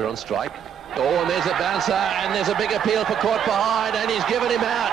Archer on strike. Oh, and there's a bouncer, and there's a big appeal for caught behind, and he's given him out.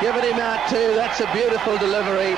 Given him out too. That's a beautiful delivery.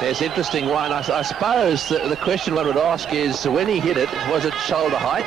There's interesting one. I, I suppose the, the, question one would ask is, when he hit it, was it shoulder height?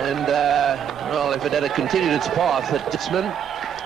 And, uh, well, if it had continued its path, the Ditsman,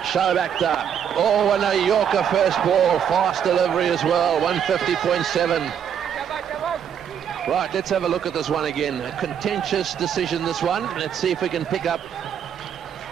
show back up. Oh, and a Yorker first ball, fast delivery as well, 150.7. Right, let's have a look at this one again. A contentious decision, this one. Let's see if we can pick up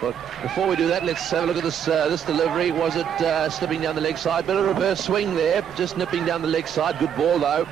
but before we do that, let's have a look at this uh, this delivery. Was it uh, slipping down the leg side? Bit of reverse swing there, just nipping down the leg side. Good ball though.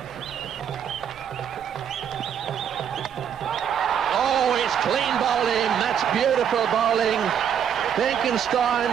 Oh, it's clean bowling. That's beautiful bowling. Benkenstein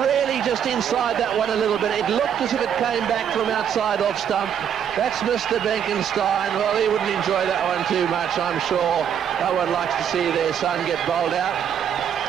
really just inside that one a little bit. It looked as if it came back from outside off stump. That's Mr. Benkenstein. Well, he wouldn't enjoy that one too much, I'm sure. No one likes to see their son get bowled out.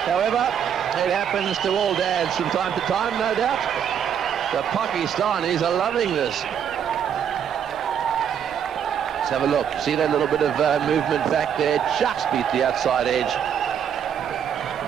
However, it happens to all dads from time to time, no doubt. The Pakistanis are loving this. Let's have a look. See that little bit of uh, movement back there? Just beat the outside edge.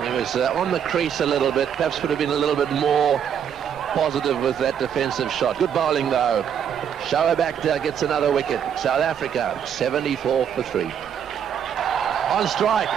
He was uh, on the crease a little bit. Perhaps would have been a little bit more positive with that defensive shot. Good bowling, though. Shower back there gets another wicket. South Africa, 74 for three. On strike.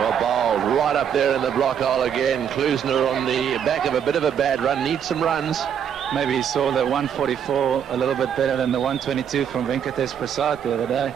Well bowled right up there in the block hole again. Klusener on the back of a bit of a bad run. Needs some runs. Maybe he saw the 144 a little bit better than the 122 from Venkatesh Prasad the other day.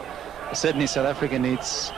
Certainly South Africa needs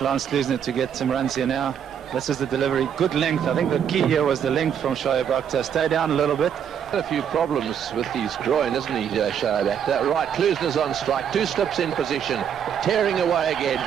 Lance Klusener to get some runs here now. This is the delivery. Good length. I think the key here was the length from Akhtar. Stay down a little bit. Had a few problems with his groin, isn't he, uh? Right, Klusener's on strike. Two slips in position. Tearing away again.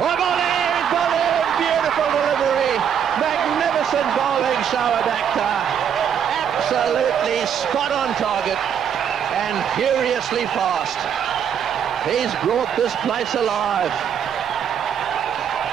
Oh, Beautiful delivery. Magnificent bowling Shoaib Akhtar. Absolutely spot on target and furiously fast. He's brought this place alive.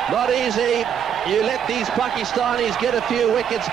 Not easy. You let these Pakistanis get a few wickets.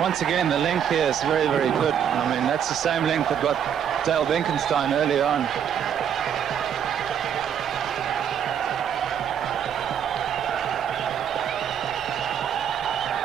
Once again, the length here is very, very good. I mean, that's the same length that got Dale Benkenstein early on.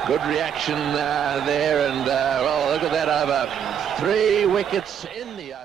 Good reaction uh, there, and uh, well, look at that over. Three wickets in the...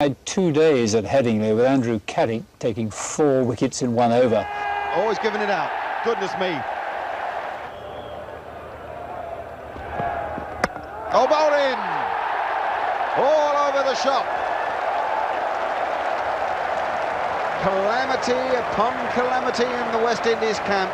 had two days at Headingley with Andrew Caddick taking four wickets in one over. Always giving it out. Goodness me. Oh, bowling! All over the shop. Calamity upon calamity in the West Indies camp.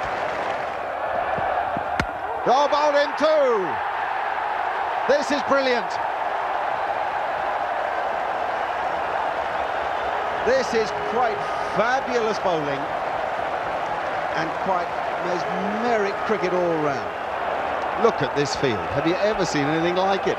Oh, bowling too! This is brilliant. This is quite fabulous bowling and quite mesmeric cricket all round. Look at this field. Have you ever seen anything like it?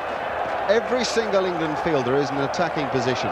Every single England fielder is in an attacking position.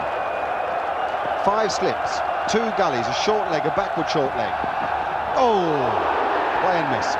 Five slips, two gullies, a short leg, a backward short leg. Oh, play and miss.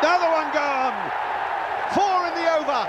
Another one gone. Four in the over.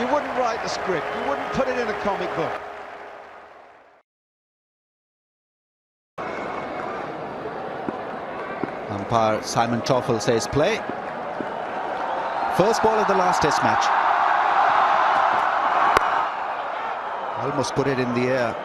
You wouldn't write the script. You wouldn't put it in a comic book. Umpire Simon Taufel says play. First ball of the last test match. Almost put it in the air.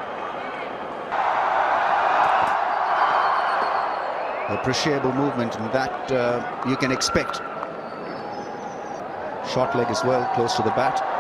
Appreciable movement and that uh, you can expect. Short leg as well, close to the bat.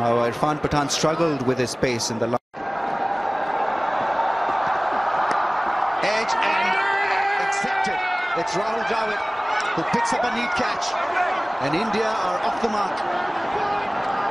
Now Irfan Pathan struggled with his pace in the last. Edge and accepted. It's Rahul Dravid who picks up a neat catch. And India are off the mark.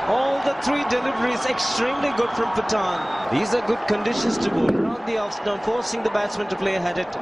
All the three deliveries extremely good from Pathan. These are good conditions to bowl around the off stump, forcing the batsman to play ahead it.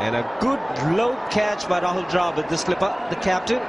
And a good low catch by Rahul Dravid, the slipper, the captain.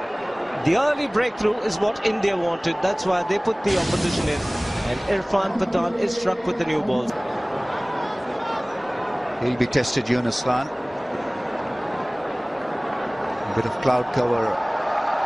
The early breakthrough is what India wanted. That's why they put the opposition in. And Irfan Pathan is struck with the new ball. He'll be tested, Yunus Khan. A bit of cloud cover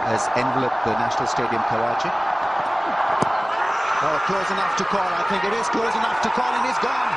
has enveloped the National Stadium, Karachi. Oh, close enough to call. I think it is close enough to call, and he's gone.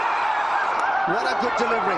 What a good delivery.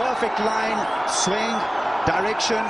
Perfect line, swing, direction,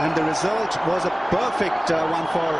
and the result was a perfect uh, one for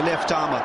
the left armour.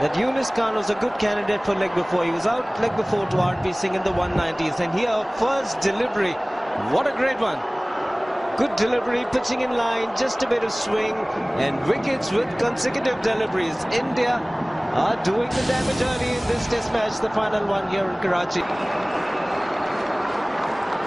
That Yunus Khan was a good candidate for leg before. He was out leg before to RP Singh in the 190s. And here, first delivery. What a great one. Good delivery, pitching in line, just a bit of swing, and wickets with consecutive deliveries. India are doing the damage early in this test match, the final one here in Karachi.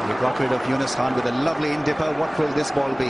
We got rid of Yunus Khan with a lovely in-dipper. What will this ball be?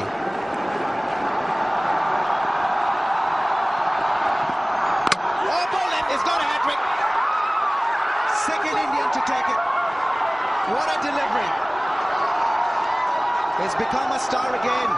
Oh, Boland has got a hat-trick. Second Indian to take it. He's become a star again.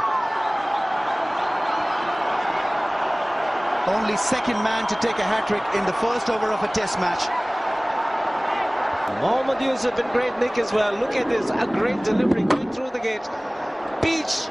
Only second man to take a hat-trick in the first over of a test match. Mohammad Yusuf and great nick as well. Look at this, a great delivery going through the gate. Beach,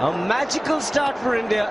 a magical start for India.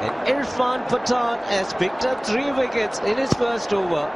And Irfan Pathan has picked up three wickets in his first over.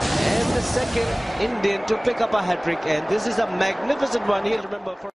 And the second Indian to pick up a hat-trick. And this is a magnificent one, he'll remember for...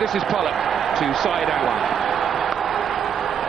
This is Pollock to Saeed Anwar.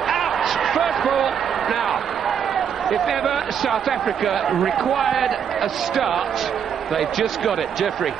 Out! First ball now. If ever South Africa required a start, they've just got it. Jeffrey.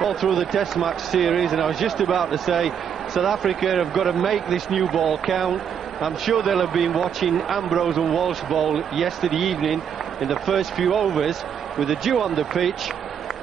all through the test match series and I was just about to say South Africa have got to make this new ball count I'm sure they'll have been watching Ambrose and Walsh ball yesterday evening in the first few overs with the dew on the pitch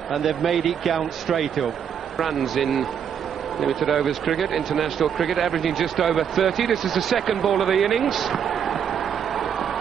and they've made it count straight up Runs in limited overs cricket, international cricket, averaging just over 30. This is the second ball of the innings.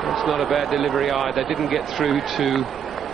That's not a bad delivery either. Didn't get through to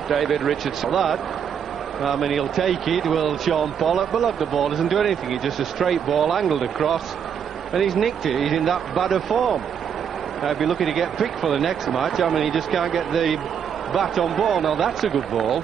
David Richardson. that I mean he'll take it will Shaun Pollock but look the ball doesn't do anything. It's just a straight ball angled across and he's nicked it. He's in that bad of form. I'd be looking to get picked for the next match. I mean he just can't get the bat on ball. Now that's a good ball.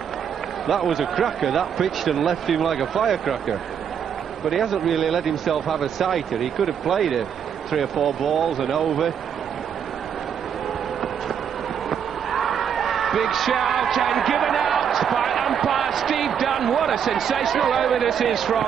That was a cracker. That pitched and left him like a firecracker. But he hasn't really let himself have a sighter. He could have played it three or four balls and over. Big shout and umpire What a sensational over this is from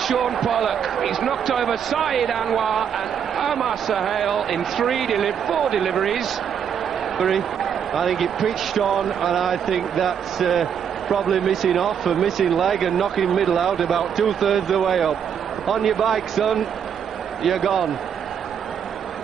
Shaun Pollock. He's knocked over Saeed Anwar and Aamer Sohail in three, deli four deliveries. I think it pitched on and I think that's uh, probably missing off a missing leg and knocking middle out about two-thirds the way up. On your bike son you're gone.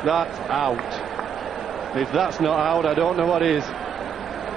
That's out. If that's not out I don't know what is.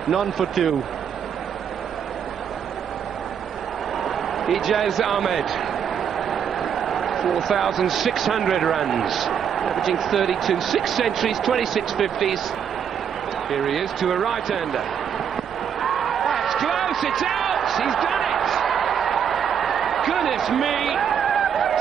None for two Ijaz Ahmed. 4,600 runs, averaging 32, six centuries, 26 50s. Here he is to a right-hander. That's close, it's out, he's done it. Goodness me,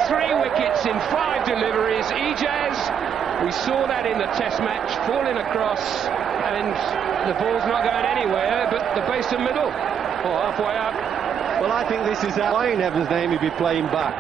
three wickets in five deliveries. Ijaz, we saw that in the test match, falling across, and the ball's not going anywhere, but the base and middle, or halfway up. Well I think this is why in heaven's name he'd be playing back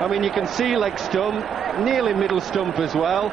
I mean you can see leg stump nearly middle stump as well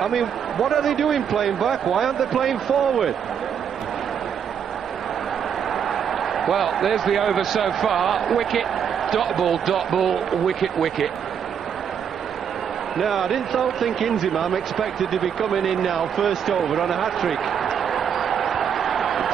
I mean what are they doing playing back why aren't they playing forward Well, there's the over so far. Wicket, dot ball, dot ball, wicket, wicket. No, I didn't th- think Inzamam expected to be coming in now, first over on a hat-trick.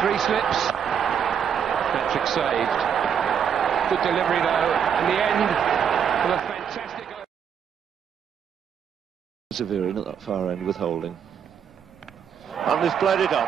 Three slips. Hat-trick saved. Good delivery though. In the end of a fantastic over. persevering at that far end with holding. And he's played it on.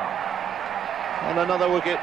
And another wicket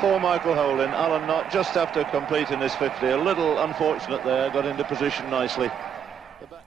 for Michael Holding. Alan Knott just after completing his 50. A little unfortunate there, got into position nicely.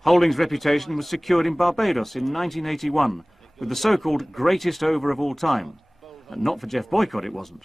Holding's reputation was secured in Barbados in 1981 with the so-called greatest over of all time. And not for Geoff Boycott, it wasn't.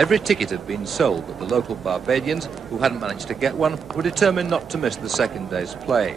Every ticket had been sold, but the local Barbadians, who hadn't managed to get one, were determined not to miss the second day's play.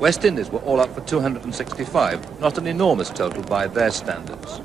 West Indies were all up for 265, not an enormous total by their standards.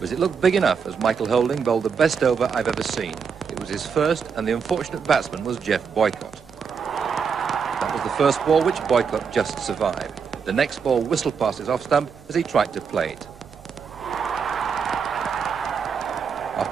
But it looked big enough as Michael Holding bowled the best over I've ever seen. It was his first, and the unfortunate batsman was Geoff Boycott. That was the first ball which Boycott just survived. The next ball whistled past his off stump as he tried to play it.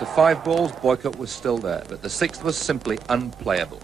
After five balls, Boycott was still there, but the sixth was simply unplayable.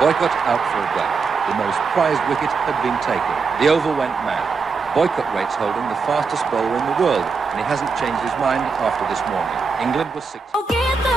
Boycott out for a duck. The most prized wicket had been taken. The over went mad. Boycott rates Holding the fastest bowler in the world, and he hasn't changed his mind after this morning. England was six. Forget the.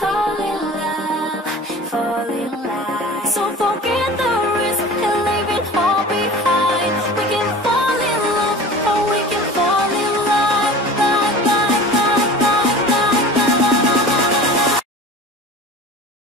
Fall in love, fall in love. So